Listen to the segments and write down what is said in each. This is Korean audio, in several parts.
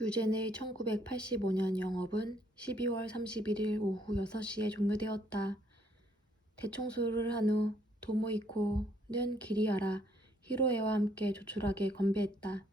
뮤젠의 1985년 영업은 12월 31일 오후 6시에 종료되었다. 대청소를 한 후 도모이코는 기리아라 히로에와 함께 조촐하게 건배했다.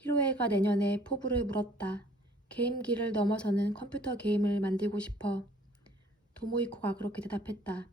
히로에가 내년에 포부를 물었다. 게임기를 넘어서는 컴퓨터 게임을 만들고 싶어. 도모이코가 그렇게 대답했다.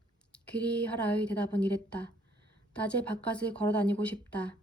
기리하라의 대답은 이랬다. 낮에 바깥을 걸어다니고 싶다.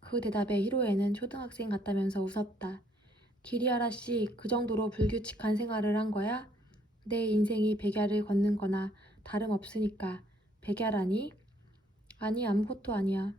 그 대답에 히로에는 초등학생 같다면서 웃었다. 기리아라 씨, 그 정도로 불규칙한 생활을 한 거야? 내 인생이 백야를 걷는 거나 다름없으니까. 백야라니? 아니, 아무것도 아니야.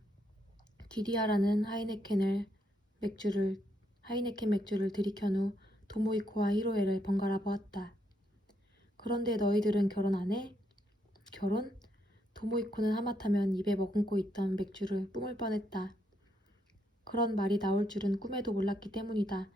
기리아라는 하이네켄을 맥주를 하이네켄 맥주를 들이켠 후 도모이코와 히로에를 번갈아 보았다. 그런데 너희들은 결혼 안 해? 결혼? 도모이코는 하마터면 입에 머금고 있던 맥주를 뿜을 뻔했다. 그런 말이 나올 줄은 꿈에도 몰랐기 때문이다.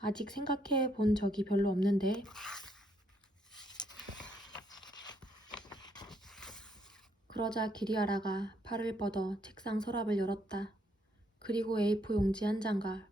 아직 생각해 본 적이 별로 없는데. 그러자 기리아라가 팔을 뻗어 책상 서랍을 열었다. 그리고 A4 용지 한 장과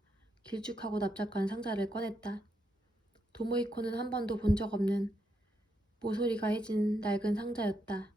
길쭉하고 납작한 상자를 꺼냈다. 도모이코는 한 번도 본 적 없는 모서리가 해진 낡은 상자였다.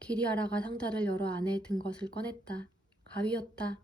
기리아라가 상자를 열어 안에 든 것을 꺼냈다. 가위였다.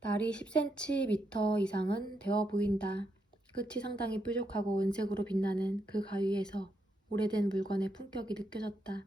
날이 10cm 이상은 되어 보인다. 끝이 상당히 뾰족하고 은색으로 빛나는 그 가위에서 오래된 물건의 품격이 느껴졌다.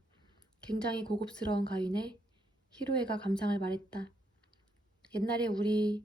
굉장히 고급스러운 가위네. 히로에가 감상을 말했다. 옛날에 우리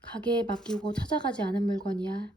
가게에 맡기고 찾아가지 않은 물건이야.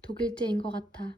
독일제인 것 같아.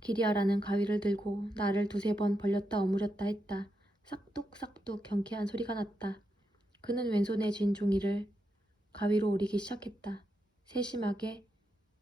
기리아라는 가위를 들고 나를 두세 번 벌렸다 어무렸다 했다. 싹둑싹둑 경쾌한 소리가 났다. 그는 왼손에 쥔 종이를 가위로 오리기 시작했다. 세심하게,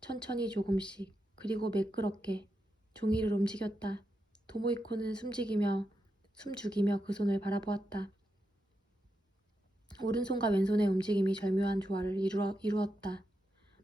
천천히 조금씩, 그리고 매끄럽게 종이를 움직였다. 도모이코는 숨죽이며 숨죽이며 그 손을 바라보았다. 오른손과 왼손의 움직임이 절묘한 조화를 이루어, 이루었다.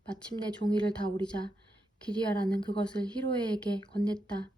마침내 종이를 다 오리자 기리아라는 그것을 히로에에게 건넸다.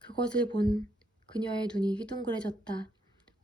그것을 본 그녀의 눈이 휘둥그레졌다.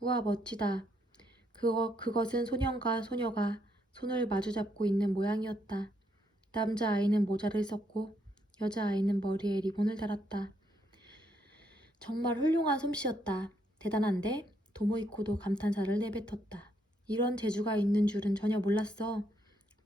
우와 멋지다. 그거, 그것은 소년과 소녀가 손을 마주잡고 있는 모양이었다. 남자아이는 모자를 썼고 여자아이는 머리에 리본을 달았다. 정말 훌륭한 솜씨였다. 대단한데? 도모이코도 감탄사를 내뱉었다. 이런 재주가 있는 줄은 전혀 몰랐어.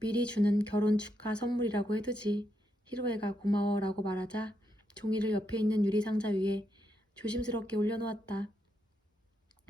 미리 주는 결혼 축하 선물이라고 해두지. 히로에가 고마워라고 말하자 종이를 옆에 있는 유리 상자 위에 조심스럽게 올려놓았다.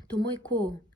도모이코,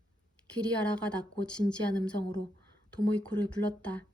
기리아라가 낮고 진지한 음성으로 도모이코를 불렀다.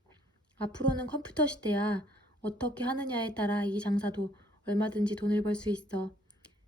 앞으로는 컴퓨터 시대야. 어떻게 하느냐에 따라 이 장사도 얼마든지 돈을 벌 수 있어.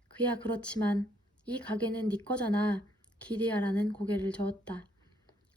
그야 그렇지만 이 가게는 네 거잖아. 기리아라는 고개를 저었다.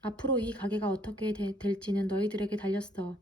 앞으로 이 가게가 어떻게 되- 될지는 너희들에게 달렸어.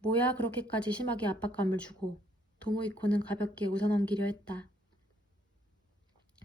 뭐야 그렇게까지 심하게 압박감을 주고 도모이코는 가볍게 웃어넘기려 했다.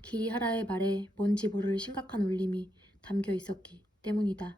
기리하라의 말에 뭔지 모를 심각한 울림이 담겨 있었기 때문이다.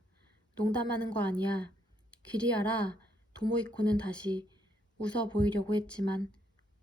농담하는 거 아니야. 기리하라. 도모이코는 다시 웃어 보이려고 했지만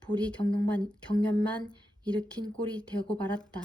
볼이 경련만, 경련만 일으킨 꼴이 되고 말았다.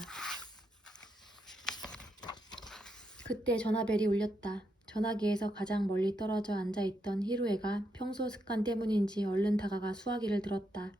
그때 전화벨이 울렸다. 전화기에서 가장 멀리 떨어져 앉아 있던 히로에가 평소 습관 때문인지 얼른 다가가 수화기를 들었다.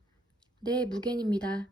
네, 무겐입니다.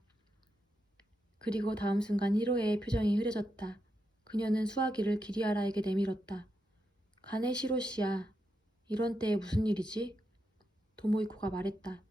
그리고 다음 순간 히로에의 표정이 흐려졌다. 그녀는 수화기를 기리아라에게 내밀었다. 가네시로 씨야. 이런 때에 무슨 일이지? 도모이코가 말했다.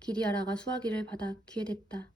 기리아라가 수화기를 받아 귀에 댔다.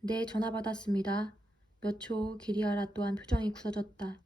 네, 전화 받았습니다. 몇 초 후 기리아라 또한 표정이 굳어졌다.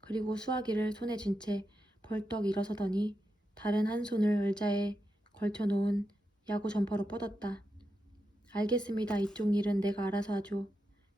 그리고 수화기를 손에 쥔 채 벌떡 일어서더니 다른 한 손을 의자에 걸쳐놓은 야구 점퍼로 뻗었다. 알겠습니다. 이쪽 일은 내가 알아서 하죠.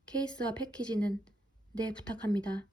케이스와 패키지는 네 부탁합니다.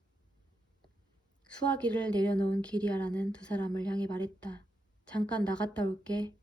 수화기를 내려놓은 기리아라는 두 사람을 향해 말했다. 잠깐 나갔다 올게.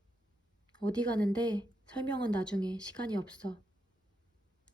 어디 가는데 설명은 나중에 시간이 없어.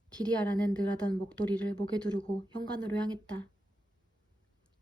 기리아라는 늘 하던 목도리를 목에 두르고 현관으로 향했다.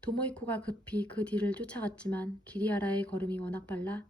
도모이코가 급히 그 뒤를 쫓아갔지만 기리아라의 걸음이 워낙 빨라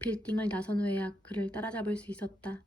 빌딩을 나선 후에야 그를 따라잡을 수 있었다.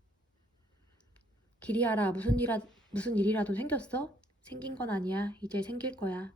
기리아라 무슨 일이라, 무슨 일이라도 생겼어? 생긴 건 아니야. 이제 생길 거야.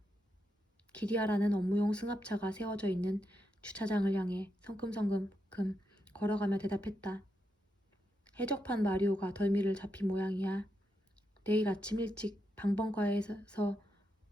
기리아라는 업무용 승합차가 세워져 있는 주차장을 향해 성큼성큼 걸어가며 대답했다. 해적판 마리오가 덜미를 잡힌 모양이야. 내일 아침 일찍 방번과에서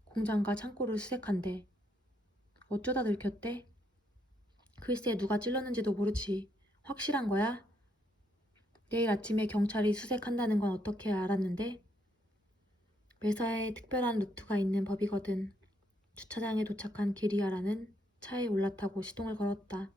공장과 창고를 수색한대. 어쩌다 들켰대? 글쎄 누가 찔렀는지도 모르지. 확실한 거야? 내일 아침에 경찰이 수색한다는 건 어떻게 알았는데? 매사에 특별한 루트가 있는 법이거든. 주차장에 도착한 기리아라는 차에 올라타고 시동을 걸었다.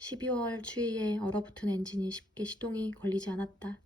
12월 추위에 얼어붙은 엔진이 쉽게 시동이 걸리지 않았다.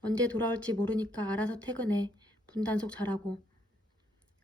언제 돌아올지 모르니까 알아서 퇴근해. 분단속 잘하고.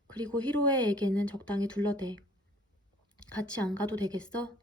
그리고 히로에에게는 적당히 둘러대. 같이 안 가도 되겠어?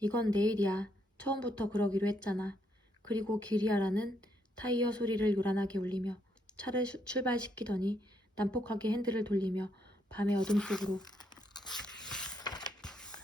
이건 내일이야. 처음부터 그러기로 했잖아. 그리고 기리아라는 타이어 소리를 요란하게 울리며 차를 슈- 출발시키더니 난폭하게 핸들을 돌리며 밤의 어둠 속으로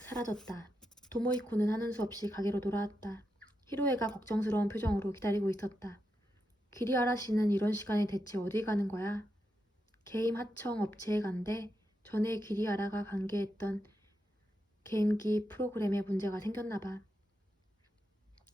사라졌다. 도모이코는 하는 수 없이 가게로 돌아왔다. 히로에가 걱정스러운 표정으로 기다리고 있었다. 기리아라 씨는 이런 시간에 대체 어디 가는 거야? 게임 하청 업체에 간대. 전에 기리아라가 관계했던 게임기 프로그램에 문제가 생겼나 봐.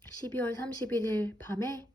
12월 31일 밤에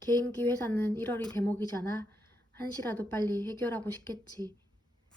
게임기 회사는 1월이 대목이잖아. 한시라도 빨리 해결하고 싶겠지.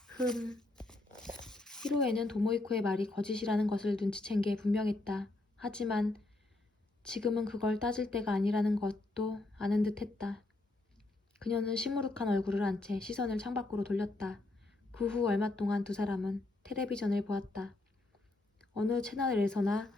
흠. 히로에는 도모이코의 말이 거짓이라는 것을 눈치챈 게 분명했다. 하지만 지금은 그걸 따질 때가 아니라는 것도 아는 듯 했다. 그녀는 시무룩한 얼굴을 한채 시선을 창밖으로 돌렸다. 그 후 얼마 동안 두 사람은 텔레비전을 보았다. 어느 채널에서나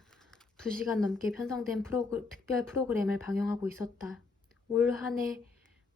두 시간 넘게 편성된 프로그, 특별 프로그램을 방영하고 있었다. 올 한 해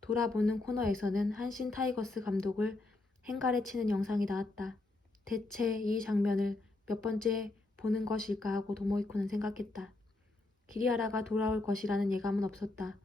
돌아보는 코너에서는 한신 타이거스 감독을 행가래 치는 영상이 나왔다. 대체 이 장면을 몇 번째 보는 것일까 하고 도모이코는 생각했다. 기리아라가 돌아올 것이라는 예감은 없었다.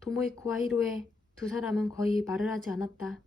도모이코와 히로에 두 사람은 거의 말을 하지 않았다.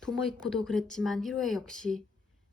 도모이코도 그랬지만 히로에 역시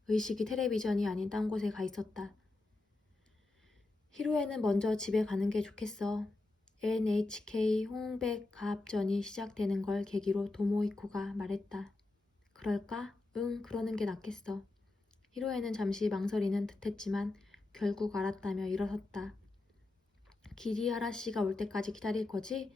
의식이 텔레비전이 아닌 딴 곳에 가 있었다. 히로에는 먼저 집에 가는 게 좋겠어. NHK 홍백 가합전이 시작되는 걸 계기로 도모이코가 말했다. 그럴까? 응, 그러는 게 낫겠어. 히로에는 잠시 망설이는 듯했지만 결국 알았다며 일어섰다. 기리하라 씨가 올 때까지 기다릴 거지?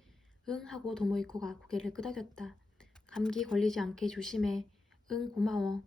응 하고 도모이코가 고개를 끄덕였다. 감기 걸리지 않게 조심해. 응 고마워.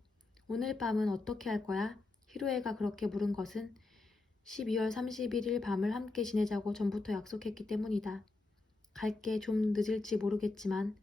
오늘 밤은 어떻게 할 거야? 히로에가 그렇게 물은 것은 12월 31일 밤을 함께 지내자고 전부터 약속했기 때문이다. 갈게 좀 늦을지 모르겠지만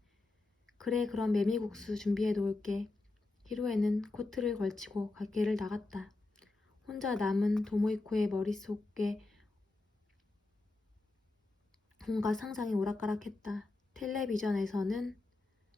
그래 그럼 메밀국수 준비해 놓을게. 히로에는 코트를 걸치고 가게를 나갔다. 혼자 남은 도모이코의 머릿속에 온갖 상상이 오락가락했다. 텔레비전에서는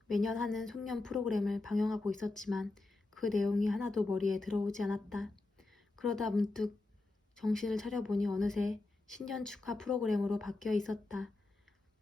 매년 하는 송년 프로그램을 방영하고 있었지만 그 내용이 하나도 머리에 들어오지 않았다. 그러다 문득 정신을 차려보니 어느새 신년 축하 프로그램으로 바뀌어 있었다.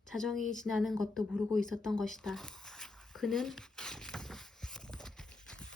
자정이 지나는 것도 모르고 있었던 것이다. 그는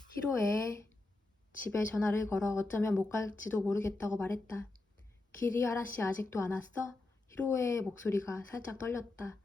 히로에 집에 전화를 걸어 어쩌면 못 갈지도 모르겠다고 말했다. 기리하라 씨 아직도 안 왔어? 히로에의 목소리가 살짝 떨렸다.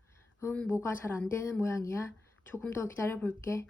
응, 뭐가 잘 안 되는 모양이야. 조금 더 기다려 볼게.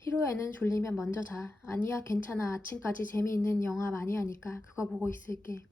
히로에는 졸리면 먼저 자. 아니야, 괜찮아. 아침까지 재미있는 영화 많이 하니까 그거 보고 있을게.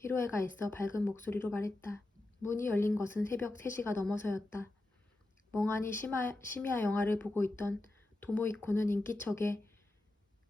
히로에가 애써 밝은 목소리로 말했다. 문이 열린 것은 새벽 3시가 넘어서였다. 멍하니 심야, 심야 영화를 보고 있던 도모이코는 인기척에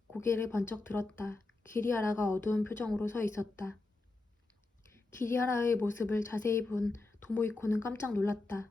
고개를 번쩍 들었다. 기리하라가 어두운 표정으로 서 있었다. 기리하라의 모습을 자세히 본 도모이코는 깜짝 놀랐다.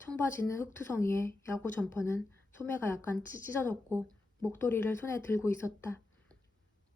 청바지는 흑투성이에 야구 점퍼는 소매가 약간 찢- 찢어졌고 목도리를 손에 들고 있었다.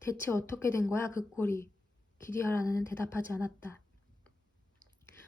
대체 어떻게 된 거야 그 꼴이? 기리하라는 대답하지 않았다.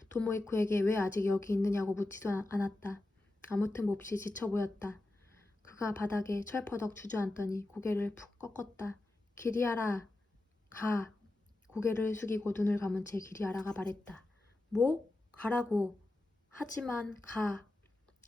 도모이코에게 왜 아직 여기 있느냐고 묻지도 않- 않았다. 아무튼 몹시 지쳐 보였다. 그가 바닥에 철퍼덕 주저앉더니 고개를 푹 꺾었다. 기리하라, 가. 고개를 숙이고 눈을 감은 채 기리하라가 말했다. 뭐? 가라고. 하지만 가.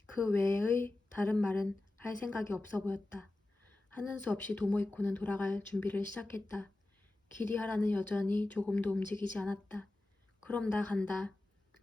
그 외의 다른 말은 할 생각이 없어 보였다. 하는 수 없이 도모이코는 돌아갈 준비를 시작했다. 기리하라는 여전히 조금도 움직이지 않았다. 그럼 나 간다.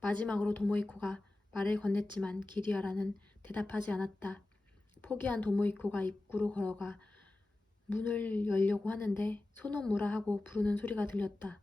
마지막으로 도모이코가 말을 건넸지만 기리하라는 대답하지 않았다. 포기한 도모이코가 입구로 걸어가 문을 열려고 하는데 소노무라 하고 부르는 소리가 들렸다.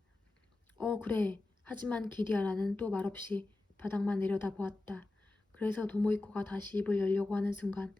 어, 그래. 하지만 기리아라는 또 말없이 바닥만 내려다 보았다. 그래서 도모이코가 다시 입을 열려고 하는 순간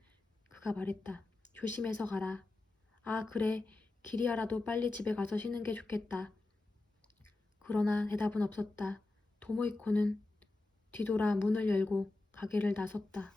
그가 말했다. 조심해서 가라. 아, 그래. 기리아라도 빨리 집에 가서 쉬는 게 좋겠다. 그러나 대답은 없었다. 도모이코는 뒤돌아 문을 열고 가게를 나섰다.